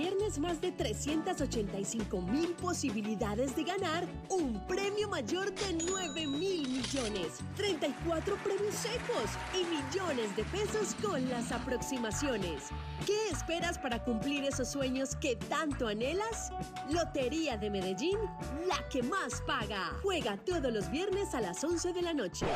viernes más de 385 mil posibilidades de ganar un premio mayor de 9 mil millones, 34 premios secos y millones de pesos con las aproximaciones. ¿Qué esperas para cumplir esos sueños que tanto anhelas? Lotería de Medellín, la que más paga. Juega todos los viernes a las 11 de la noche.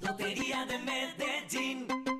Lotería de Medellín.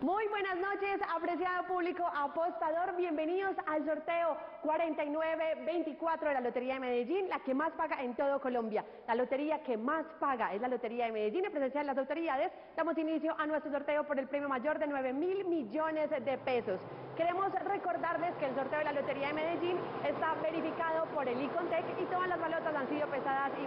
Muy buenas noches, apreciado público apostador. Bienvenidos al sorteo 4924 de la Lotería de Medellín, la que más paga en todo Colombia. La lotería que más paga es la Lotería de Medellín. En presencia de las autoridades, damos inicio a nuestro sorteo por el premio mayor de 9 mil millones de pesos. Queremos recordarles que el sorteo de la Lotería de Medellín está verificado por el ICONTEC y todas las balotas han sido pesadas y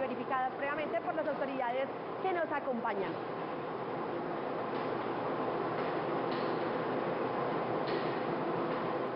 verificadas previamente por las autoridades que nos acompañan.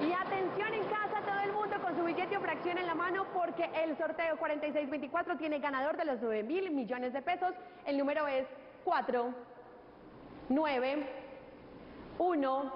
Y atención en casa, todo el mundo con su fracción en la mano porque el sorteo 4624 tiene ganador de los 9 mil millones de pesos. El número es 4, 9, 1,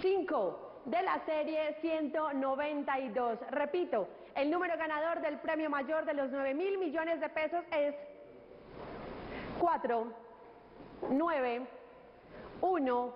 5 de la serie 192. Repito, el número ganador del premio mayor de los 9 mil millones de pesos es 4, 9, 1,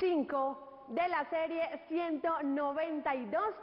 5 de la serie 192